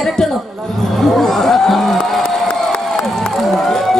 விரட்டணும்.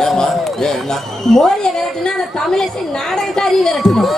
ஏமா ஏன் என்ன? மோடியை விரட்டுனா அந்த தமிழிசை நாடகக்காரி விரட்டணும்.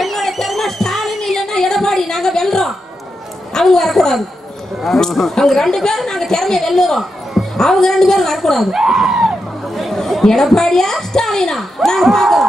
என்னோட திறமை ஸ்டாலின் இல்லைன்னா எடப்பாடி நாங்க வெல்றோம். அவங்க வரக்கூடாது. அவங்க ரெண்டு பேரும் நாங்க திறமைய வெல்லுறோம். அவங்க ரெண்டு பேரும் வரக்கூடாது. எடப்பாடியா ஸ்டாலினா? நாங்க பாக்குறோம்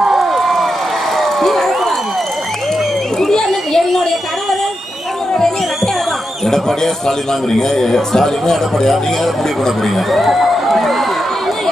எடப்பாடியா ஸ்டாலினாங்கிறீங்க ஸ்டாலினா எடப்பாடியா? நீங்க யாரை முடிவு பண்ண போறீங்க?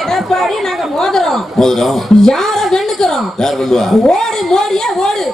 எடப்பாடி நாங்க மோதுறோம். மோதிரம் யார வெண்ணுக்கிறோம் யார் வெல்லுவா? ஓடு மோடியா ஓடு.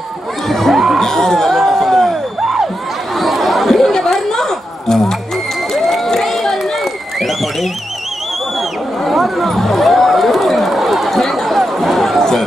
யார் வெல்லுவா சொல்லுங்க நீங்க வரணும். எடப்பாடி. சரி.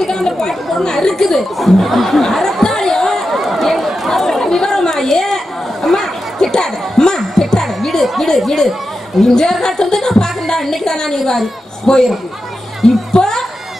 இன்னமும் நைட்டுக்கு அந்த பாட்டு பொண்ணு அறுக்குது அறுத்தாலையும் விவரமாயி. அம்மா கிட்டாத அம்மா கிட்டாத விடு விடு விடு. இந்த காட்டு வந்து நான் பார்க்கண்டா இன்னைக்கு தான் நான் போயிடும் இப்போ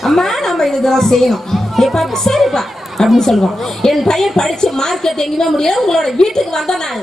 அம்மா நம்ம இதெல்லாம் செய்யணும். இப்போ சரிப்பா அப்படின்னு சொல்லுவோம் என் பையன் படிச்சு மார்க்கெட் எங்கேயுமே முடியல. உங்களோட வீட்டுக்கு வந்தா நான்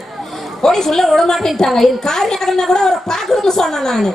ஓடி சொல்ல விட மாட்டேன்ட்டாங்க. என் காரியாகனா கூட அவரை பார்க்கணும்னு சொன்னேன் நான்.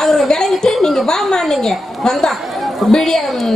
அவரை விளைவிட்டு நீங்க வாமா நீங்க. வந்தா.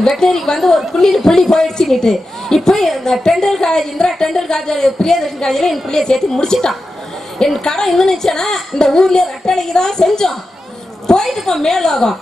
வெட்டரிக்கு வந்து ஒரு புள்ளி புள்ளி போயிடுச்சுன்னுட்டு. இப்போ இந்த dental college Indira dental college Priyadarshan காலேஜில் என் பிள்ளைய சேர்த்து முடிச்சிட்டான். என் கடை இருந்துச்சுன்னா இந்த ஊர்லயே ரெட்டடைக்கு தான் செஞ்சோம். போயிட்டு இருக்கோம் மேலோகம்.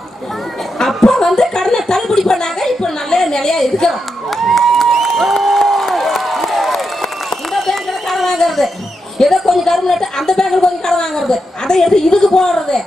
அப்ப வந்து கடனை தள்ளுபடி பண்ணாங்க இப்போ நல்ல நிலையா இருக்கிறோம். இந்த பேங்க்ல கடன் வாங்குறது. ஏதோ கொஞ்சம் கரும்பு நட்டு அந்த பேங்க்ல கொஞ்சம் கடன் வாங்குறது. அதை எடுத்து இதுக்கு போடுறது.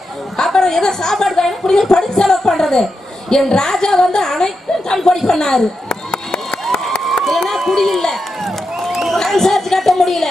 அப்புறம் ஏதோ சாப்பாடு காரணம் பிடிக்கும் படிச்சு செலவு பண்றது. என் ராஜா வந்து அனைத்தும் தள்ளுபடி பண்ணாரு. ஏன்னா குடி இல்ல. கரண்ட் கட்ட முடியல.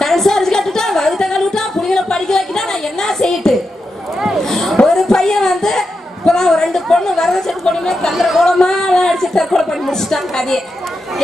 கரண்ட் சார்ஜ் கட்டுட்டா வகுத்த கழுவிட்டா புள்ளிகளை படிக்க வைக்கிட்டா நான் என்ன செய்யிட்டு? ஒரு பையன் வந்து இப்பதான் ரெண்டு பொண்ணு வரதட்சணை பொண்ணுமே தந்திர கோலமா அடிச்சு தற்கொலை பண்ணி முடிச்சுட்டாங்க கதையை.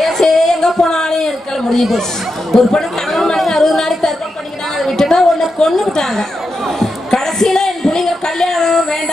ஏசே எங்க போனாலும் இருக்கல முடிஞ்சு போச்சு. ஒரு பொண்ணு கணவன் மணி அறுபது நாளைக்கு தற்கொலை பண்ணிக்கிட்டாங்க அதை விட்டுட்டா ஒண்ணு கொண்டு விட்டாங்க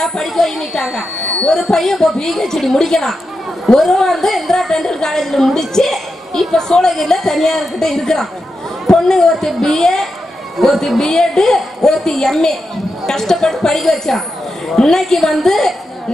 கல்யாணம் படிக்க வைக்கிட்டாங்க ஒரு பையன் இப்போ பிஹெச்டி முடிக்கலாம். ஒரு வந்து இந்திரா டெண்டல் காலேஜ்ல முடிச்சு இப்ப சோழகிரில தனியார் கிட்ட இருக்கிறான். பொண்ணுங்க ஒருத்தி பிஏ ஒருத்தி பிஎட்டு ஒருத்தி எம்ஏ கஷ்டப்பட்டு படிக்க வச்சான். இன்னைக்கு வந்து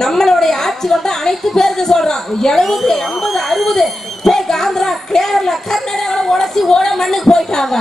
நம்மளுடைய ஆட்சி வந்து அனைத்து பேருக்கு சொல்றான். எழுபது எண்பது அறுபது போய் ஆந்திரா கேரளா கர்நாடகாவில் உடச்சி ஓட மண்ணுக்கு போயிட்டாங்க.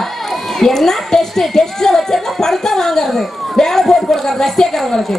என்ன டெஸ்ட் டெஸ்ட்ல வச்சிருந்தா பணத்தை வாங்குறது. வேலை போட்டு கொடுக்கறது ரசிகர்களுக்கு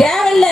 தேவையில்ல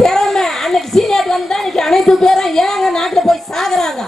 திறமை. அன்னைக்கு சீனியர் வந்தா இன்னைக்கு அனைத்து பேரும் ஏங்க நாட்டுல போய் சாகுறாங்க?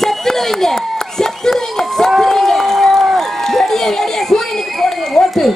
செத்துடுவீங்க செத்துடுவீங்க செத்துடுவீங்க வெடிய வெடிய சூரியனுக்கு போடுங்க ஓட்டு.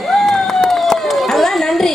அதெல்லாம் நன்றி.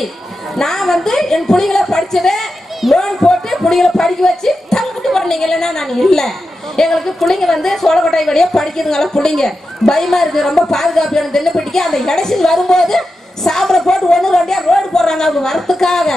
நான் வந்து என் புள்ளைகளை படிச்சதை லோன் போட்டு புள்ளைகளை படிக்க வச்சு தங்கிட்டு பண்ணீங்க இல்லைன்னா நான் இல்லை. எங்களுக்கு பிள்ளைங்க வந்து சோழக்கோட்டை வழியா படிக்கிறதுனால பிள்ளைங்க பயமா இருக்கு. ரொம்ப பாதுகாப்பு எனக்கு தென்னப்பட்டிக்கு அந்த கடைசியில் வரும்போது சாப்பிட போட்டு ஒன்று ரெண்டியா ரோடு போடுறாங்க. அவங்க வரத்துக்காக.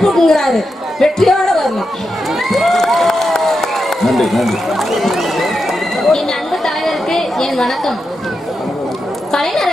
அனுப்பிவிடுங்கிறாரு வெற்றியோட வரணும். நன்றி நன்றி. என் அன்பு தலைவருக்கு என் வணக்கம். கலைஞர்